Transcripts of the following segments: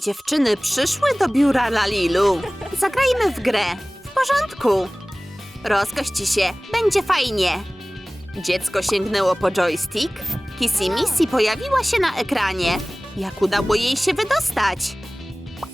Dziewczyny przyszły do biura Lalilu. Zagrajmy w grę. W porządku. Rozgości się, będzie fajnie. Dziecko sięgnęło po joystick. Kissy Missy pojawiła się na ekranie. Jak udało jej się wydostać?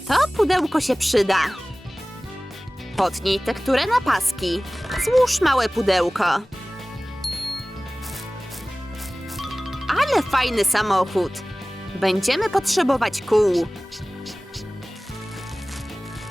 To pudełko się przyda. Potnij tekturę na paski. Złóż małe pudełko. Ale fajny samochód. Będziemy potrzebować kół.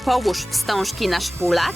Połóż wstążki na szpulach.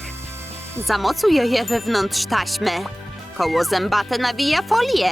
Zamocuj je wewnątrz taśmy. Koło zębate nawija folię.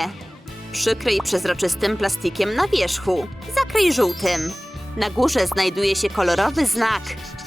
Przykryj przezroczystym plastikiem na wierzchu. Zakryj żółtym. Na górze znajduje się kolorowy znak.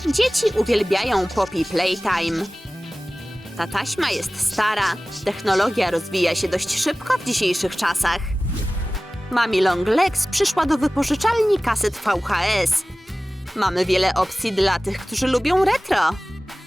Dzieci uwielbiają Poppy Playtime. Ta taśma jest stara. Technologia rozwija się dość szybko w dzisiejszych czasach. Mami Longlegs przyszła do wypożyczalni kaset VHS. Mamy wiele opcji dla tych, którzy lubią retro.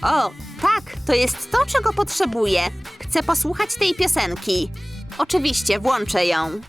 O, tak, to jest to, czego potrzebuję. Chcę posłuchać tej piosenki. Oczywiście, włączę ją.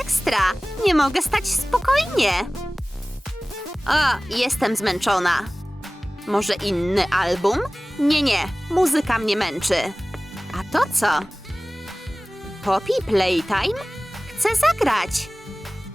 Ekstra! Nie mogę stać spokojnie. O, jestem zmęczona. Może inny album? Nie, nie, muzyka mnie męczy. A to co? Poppy Playtime? Chcę zagrać.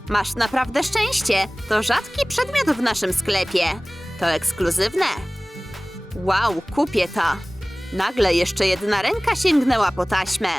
Masz naprawdę szczęście. To rzadki przedmiot w naszym sklepie. To ekskluzywne. Wow, kupię to. Nagle jeszcze jedna ręka sięgnęła po taśmę.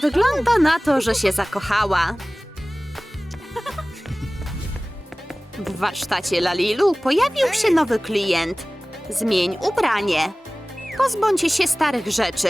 Wygląda na to, że się zakochała. W warsztacie Lalilu pojawił się nowy klient. Zmień ubranie. Pozbądźcie się starych rzeczy.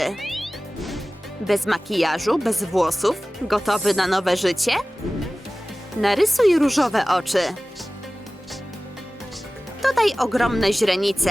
Bez makijażu, bez włosów, gotowy na nowe życie? Narysuj różowe oczy. Dodaj ogromne źrenice.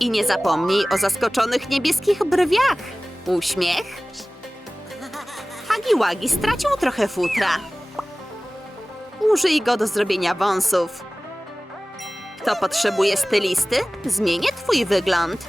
I nie zapomnij o zaskoczonych niebieskich brwiach. Uśmiech. Hagiwagi stracił trochę futra. Użyj go do zrobienia wąsów. Kto potrzebuje stylisty? Zmienię twój wygląd.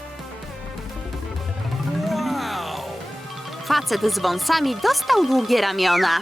Facet z wąsami dostał długie ramiona.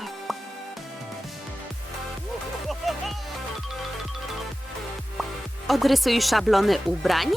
Odrysuj szablony ubrań.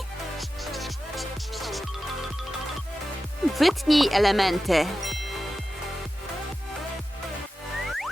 Wytnij elementy.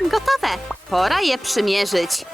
Gotowe. Pora je przymierzyć.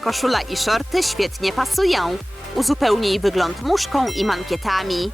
Koszula i shorty świetnie pasują. Uzupełnij wygląd muszką i mankietami.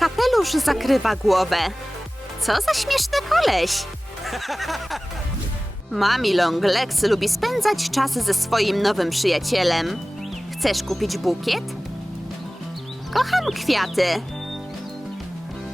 Kapelusz zakrywa głowę. Co za śmieszny koleś! Mami Longlegs lubi spędzać czas ze swoim nowym przyjacielem. Chcesz kupić bukiet? Kocham kwiaty.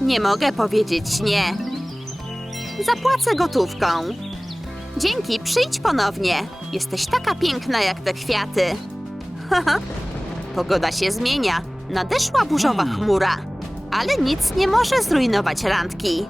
Nie mogę powiedzieć nie. Zapłacę gotówką. Dzięki, przyjdź ponownie. Jesteś taka piękna jak te kwiaty. Pogoda się zmienia. Nadeszła burzowa chmura. Ale nic nie może zrujnować randki.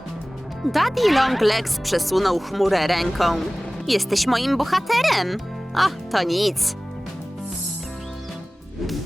Daddy Longlegs przesunął chmurę ręką. Jesteś moim bohaterem. O, to nic.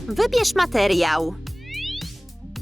Wybierz materiał.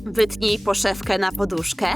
Wytnij poszewkę na poduszkę.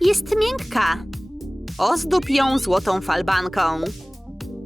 Jest miękka. Ozdób ją złotą falbanką.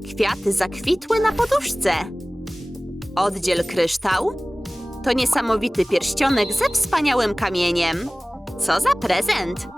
Kwiaty zakwitły na poduszce. Oddziel kryształ. To niesamowity pierścionek ze wspaniałym kamieniem. Co za prezent!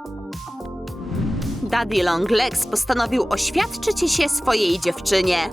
Daddy Longlegs postanowił oświadczyć się swojej dziewczynie.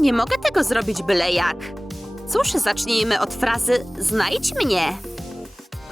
Nie mogę tego zrobić byle jak. Cóż, zacznijmy od frazy znajdź mnie.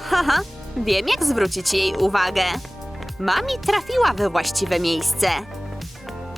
Haha, wiem jak zwrócić jej uwagę. Mami trafiła we właściwe miejsce.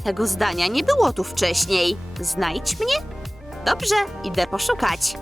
Tego zdania nie było tu wcześniej. Znajdź mnie? Dobrze, idę poszukać.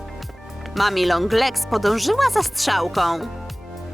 Mami Longlegs podążyła za strzałką.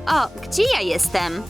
O, gdzie ja jestem?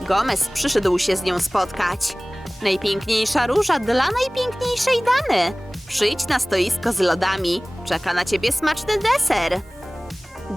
Gomez przyszedł się z nią spotkać. Najpiękniejsza róża dla najpiękniejszej damy. Przyjdź na stoisko z lodami. Czeka na ciebie smaczny deser.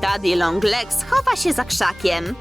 Daddy Longlegs chowa się za krzakiem.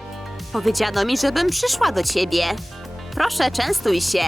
Powiedziano mi, żebym przyszła do ciebie. Proszę, częstuj się.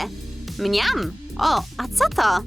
Mniam. O, a co to?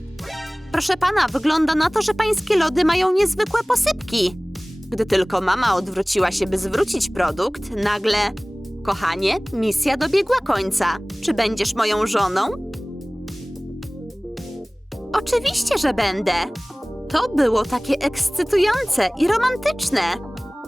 Proszę pana, wygląda na to, że pańskie lody mają niezwykłe posypki. Gdy tylko mama odwróciła się, by zwrócić produkt, nagle... Kochanie, misja dobiegła końca. Czy będziesz moją żoną? Oczywiście, że będę. To było takie ekscytujące i romantyczne.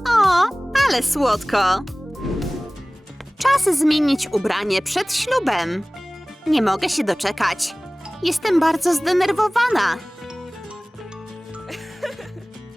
O, ale słodko. Czas zmienić ubranie przed ślubem. Nie mogę się doczekać. Jestem bardzo zdenerwowana.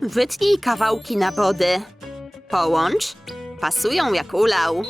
Wytnij kawałki na body. Połącz. Pasują jak ulał.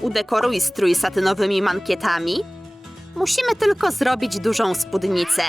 Udekoruj strój satynowymi mankietami. Musimy tylko zrobić dużą spódnicę.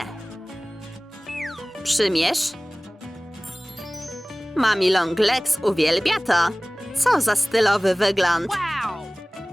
Przymierz. Mami Longlegs uwielbia to. Co za stylowy wygląd.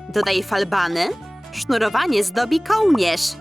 Dodaj falbany. Sznurowanie zdobi kołnierz.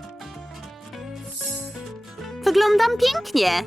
Wyglądam pięknie.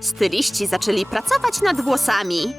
Styliści zaczęli pracować nad włosami.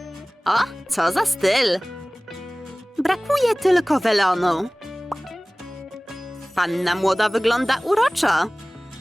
O, co za styl! Brakuje tylko welonu. Panna młoda wygląda uroczo.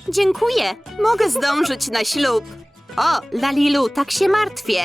Dziękuję, mogę zdążyć na ślub. O, Lalilu, tak się martwię.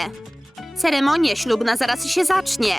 Ceremonia ślubna zaraz się zacznie.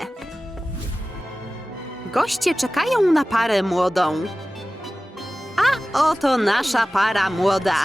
Goście czekają na parę młodą. A oto nasza para młoda.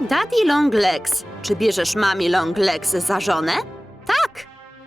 Daddy Longlegs, czy bierzesz mami Longlegs za żonę?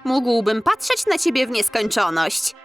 Mógłbym patrzeć na ciebie w nieskończoność.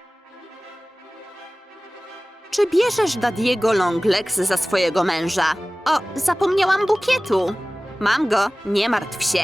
Czy bierzesz Dadiego Longlegs za swojego męża? O, zapomniałam bukietu. Mam go, nie martw się.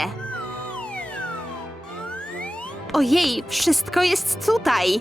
Ojej, wszystko jest tutaj.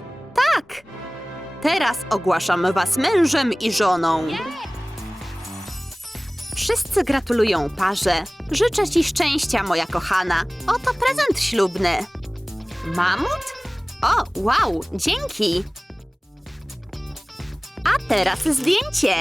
Tak. Teraz ogłaszam was mężem i żoną. Wszyscy gratulują parze. Życzę ci szczęścia, moja kochana. Oto prezent ślubny. Mamut? O, wow, dzięki. A teraz zdjęcie.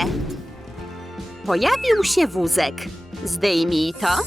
Pojawił się wózek. Zdejmij to.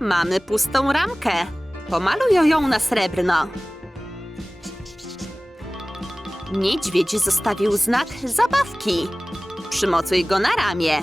Mamy pustą ramkę. Pomaluj ją na srebrno. Niedźwiedź zostawił znak zabawki. Przymocuj go na ramię.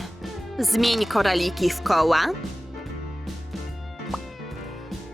Zmień koraliki w koła.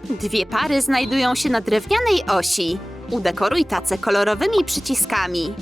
Dwie pary znajdują się na drewnianej osi. Udekoruj tacę kolorowymi przyciskami.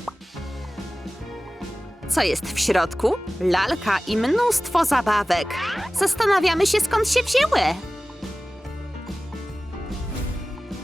Co jest w środku? Lalka i mnóstwo zabawek. Zastanawiamy się, skąd się wzięły.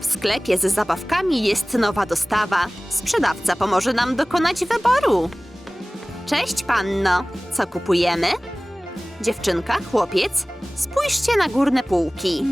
W sklepie z zabawkami jest nowa dostawa. Sprzedawca pomoże nam dokonać wyboru. Cześć, panno. Co kupujemy? Dziewczynka, chłopiec, spójrzcie na górne półki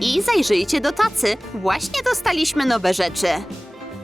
i zajrzyjcie do tacy. Właśnie dostaliśmy nowe rzeczy.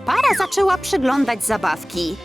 Para zaczęła przeglądać zabawki,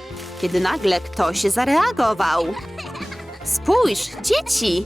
kiedy nagle ktoś zareagował. Spójrz, dzieci!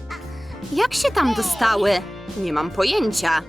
Jak się tam dostały? Nie mam pojęcia.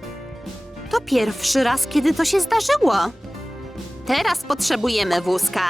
To pierwszy raz, kiedy to się zdarzyło. Teraz potrzebujemy wózka.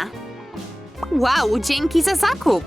Wow, dzięki za zakup!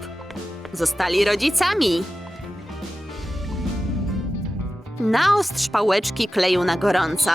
Zostali rodzicami. Naostrz pałeczki kleju na gorąco.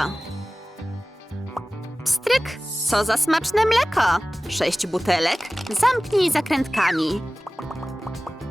Pstryk! Co za smaczne mleko! Sześć butelek. Zamknij zakrętkami.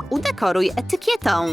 Udekoruj etykietą.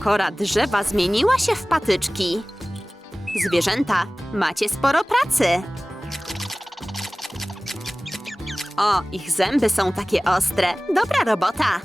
Kora drzewa zmieniła się w patyczki. Zwierzęta, macie sporo pracy. O, ich zęby są takie ostre. Dobra robota.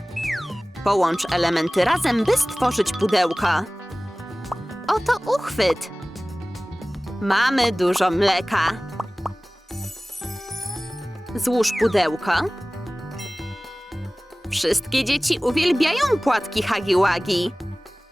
Połącz elementy razem, by stworzyć pudełko. Oto uchwyt. Mamy dużo mleka. Złóż pudełko. Wszystkie dzieci uwielbiają płatki hagiłagi.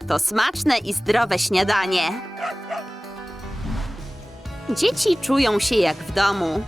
To smaczne i zdrowe śniadanie. Dzieci czują się jak w domu.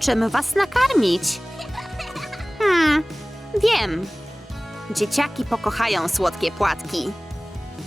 Czym was nakarmić? Hmm, wiem. Dzieciaki pokochają słodkie płatki.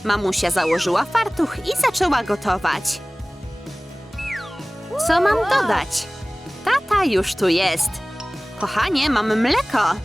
Mamusia założyła fartuch i zaczęła gotować. Co mam dodać? Tata już tu jest. Kochanie, mam mleko.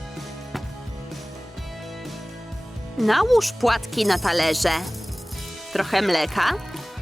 Nałóż płatki na talerze. Trochę mleka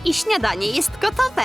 i śniadanie jest gotowe.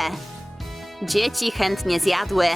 Dzieci chętnie zjadły.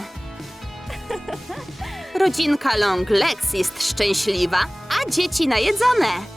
Rodzinka Long Legs jest szczęśliwa, a dzieci najedzone.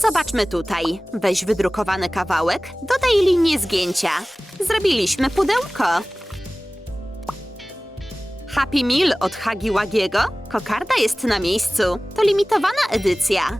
Zobaczmy tutaj. Weź wydrukowany kawałek, dodaj linię zgięcia. Zrobiliśmy pudełko. Happy Meal od Hagi Wagiego. Kokarda jest na miejscu. To limitowana edycja.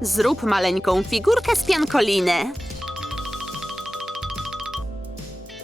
Zrób maleńką figurkę z piankoliny.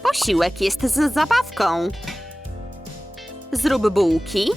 Posiłek jest z zabawką. Zrób bułki.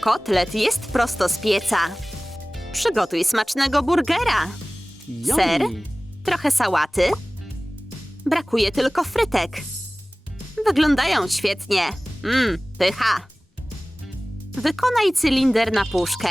Kotlet jest prosto z pieca. Przygotuj smacznego burgera. Ser? Trochę sałaty. Brakuje tylko frytek. Wyglądają świetnie. Mmm, pycha. Wykonaj cylinder na puszkę.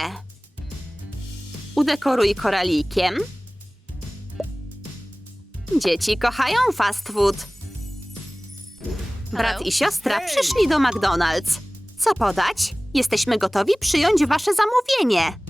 Udekoruj koralikiem. Dzieci kochają fast food. Brat Hello? i siostra Hej! przyszli do McDonald's. Co podać? Jesteśmy gotowi przyjąć wasze zamówienie.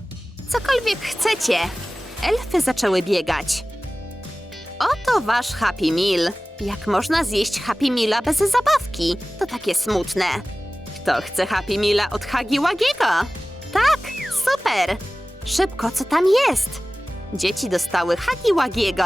Cokolwiek chcecie. Elfy zaczęły biegać. Oto wasz Happy Meal. Jak można zjeść Happy Meala bez zabawki? To takie smutne. Kto chce Happy Meala od Hagi Łagiego? Tak, super! Szybko, co tam jest? Dzieci dostały Hagi Łagiego.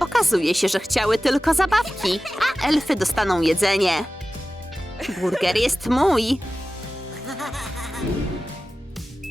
Okazuje się, że chciały tylko zabawki, a elfy dostaną jedzenie. Burger jest mój.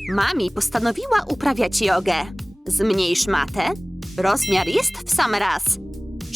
Mami postanowiła uprawiać jogę. Zmniejsz matę. Rozmiar jest w sam raz.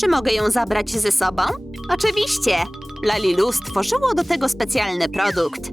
Czy mogę ją zabrać ze sobą? Oczywiście. Lalilu stworzyło do tego specjalny produkt.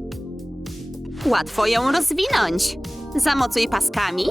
Łatwo ją rozwinąć. Zamocuj paskami.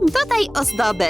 Dodaj ozdoby.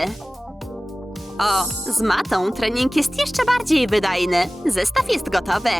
O, z matą trening jest jeszcze bardziej wydajny. Zestaw jest gotowy.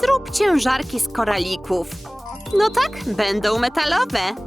Zrób ciężarki z koralików. No tak, będą metalowe.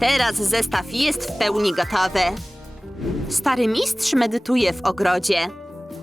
Teraz zestaw jest w pełni gotowy. Stary mistrz medytuje w ogrodzie.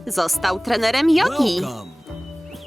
Został trenerem jogi.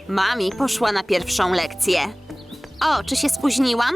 Mami poszła na pierwszą lekcję. O, czy się spóźniłam?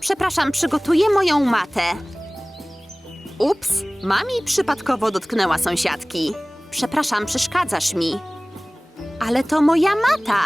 Przepraszam, przygotuję moją matę. Ups, mami przypadkowo dotknęła sąsiadki. Przepraszam, przeszkadzasz mi. Ale to moja mata.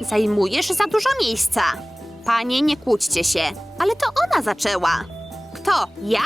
Zajmujesz za dużo miejsca. Panie, nie kłóćcie się, ale to ona zaczęła. Kto? Ja?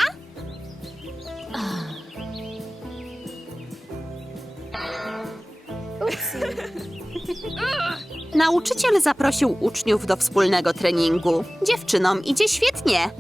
Nauczyciel zaprosił uczniów do wspólnego treningu. Dziewczynom idzie świetnie.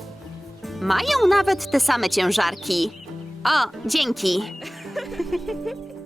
Mają nawet te same ciężarki. O, dzięki.